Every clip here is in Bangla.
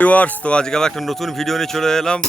ভিউয়ার্স, তো আজকে আবার একটা নতুন ভিডিও নিয়ে চলে এলাম।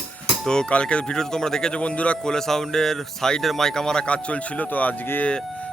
তো কালকের ভিডিওতে তোমরা দেখেছ বন্ধুরা, কোলে সাউন্ডের সাইডের মাইক মারা কাজ চলছিল, তো আজকে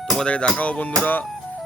তোমাদেরকে দেখাও বন্ধুরা।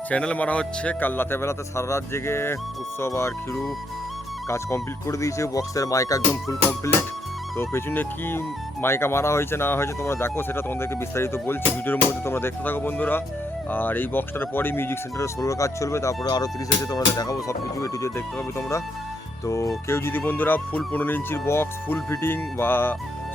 চ্যানেল মারা হচ্ছে কাল রাতে বেলাতে সারা রাত জেগে উৎসব আর খিরু কাজ কমপ্লিট করে দিয়েছে বক্সের মাইক একদম ফুল কমপ্লিট তো পেছনে কি মাইকা মারা হয়েছে, না হয়েছে তোমরা দেখো, সেটা তোমাদেরকে বিস্তারিত বলছি। ভিডিওর মধ্যে তোমরা দেখতে থাকো বন্ধুরা। আর এই বক্সটার পরই মিউজিক সেন্টারে ষোলো কাজ চলবে, তারপরে আরও তিরিশ আছে, তোমাদের দেখাবো সব কিছু এটু দেখতে হবে তোমরা। তো কেউ যদি বন্ধুরা ফুল পনেরো ইঞ্চির বক্স ফুল ফিটিং বা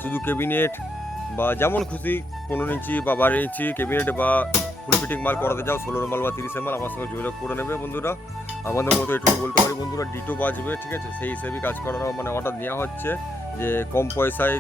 শুধু ক্যাবিনেট বা যেমন খুশি পনেরো ইঞ্চি বা বারো ইঞ্চি ক্যাবিনেট বা ফুল ফিটিং মাল করাতে যাও ষোলোর মাল বা তিরিশের মাল আমার সঙ্গে যোগাযোগ করে নেবে বন্ধুরা। আমাদের মতো এটুকু বলতে পারি বন্ধুরা ডিটো বাজবে, ঠিক আছে? সেই হিসেবেই কাজ করানো মানে অর্ডার নেওয়া হচ্ছে যে কম পয়সায়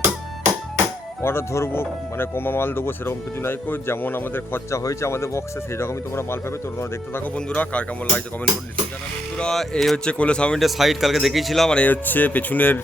অর্ডার ধরবো মানে কমা মাল দেবো, সেরকম কিছু নাই। কো যেমন আমাদের খরচা হয়েছে আমাদের বক্সে সেই রকমই তোমরা মাল পাবে। তোমরা দেখতে থাকো বন্ধুরা, কার কেমন লাগছে কমেন্ট করে নিশ্চয়ই জানাবে। বন্ধুরা, এই হচ্ছে কোলে সাউন্ডের সাইড কালকে দেখিয়েছিলাম, আর এই হচ্ছে পেছনের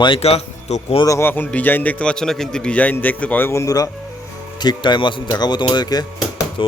মাইকা। তো কোনো রকম এখন ডিজাইন দেখতে পাচ্ছ না, কিন্তু ডিজাইন দেখতে পাবে বন্ধুরা। ঠিক টাইম আসুক, দেখাবো তোমাদেরকে। তো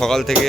সকাল থেকে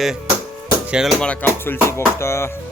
চ্যানেল মারা কাজ চলছে বক্সটা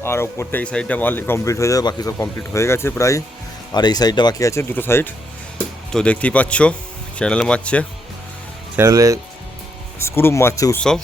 আর ওপরটা এই সাইডটা মাল কমপ্লিট হয়ে যাবে, বাকি সব কমপ্লিট হয়ে গেছে প্রায়। আর এই সাইডটা বাকি আছে দুটো সাইড তো দেখতেই পাচ্ছ। চ্যানেলে মারছে। চ্যানেলে স্ক্রু মারছে উৎসব।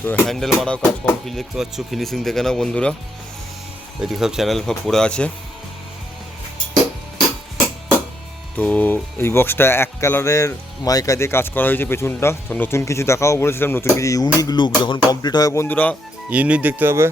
তো হ্যান্ডেল মারাও কাজ কমপ্লিট দেখতে পাচ্ছ ফিনিশিং দেখে নাও বন্ধুরা। এটি সব চ্যানেল সব পড়ে আছে। তো এই বক্সটা এক কালারের মাইকা দিয়ে কাজ করা হয়েছে পেছনটা। তো নতুন কিছু দেখাও বলেছিলাম, নতুন কিছু ইউনিক লুক যখন কমপ্লিট হয় বন্ধুরা ইউনিক দেখতে হবে।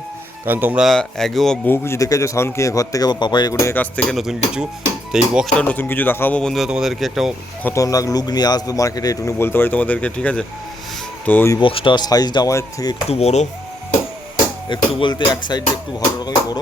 কারণ তোমরা আগেও বহু কিছু দেখেছ সাউন্ড কিনে ঘর থেকে বা পাপাই রেকর্ডিংয়ের কাছ থেকে নতুন কিছু। তো এই বক্সটা নতুন কিছু দেখাবো বন্ধুরা তোমাদেরকে। একটা খতরনাক লুক নিয়ে আসবে মার্কেটে এটুকু বলতে পারি তোমাদেরকে, ঠিক আছে? তো এই বক্সটার সাইজটা আমাদের থেকে একটু বড়। একটু বলতে এক সাইডে একটু ভালো রকমই বড়।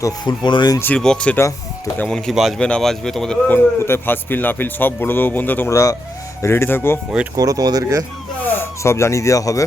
তো ফুল পনেরো ইঞ্চির বক্স এটা। তো কেমন কি বাজবে, না বাজবে, তোমাদের ফোন কোথায় ফার্স্ট ফিল না ফিল সব বলে দেবো বন্ধু তোমরা রেডি থাকো ওয়েট করো তোমাদেরকে। সব জানিয়ে দেওয়া হবে।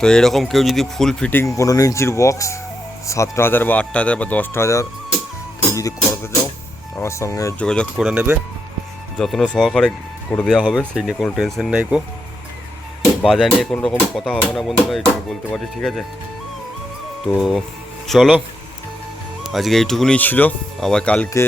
তো এরকম কেউ যদি ফুল ফিটিং পনেরো ইঞ্চির বক্স সাতটা হাজার বা আটটা হাজার বা দশটা হাজার। তুমি যদি করাতে চাও, আমার সঙ্গে যোগাযোগ করে নেবে। যত্ন সহকারে করে দেওয়া হবে, সেই নিয়ে কোনো টেনশন নেই কো বাজার নিয়ে কোনো রকম কথা হবে না বন্ধুরা, এইটুকু বলতে পারি ঠিক আছে? তো চলো, আজকে এইটুকুনি ছিল। আবার কালকে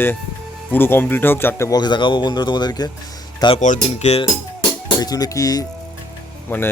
পুরো কমপ্লিট হোক, চারটে বক্স দেখাবো বন্ধুরা তোমাদেরকে। তারপর দিনকে পেছনে কি মানে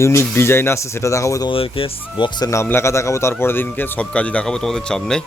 ইউনিক ডিজাইন আছে সেটা দেখাবো তোমাদেরকে। বক্সের নাম লেখা দেখাবো তারপরের দিনকে, সব কাজই দেখাবো তোমাদের চাপ নেই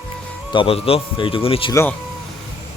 তো আপাতত এইটুকুনি ছিল।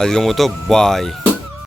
আজকের মতো বাই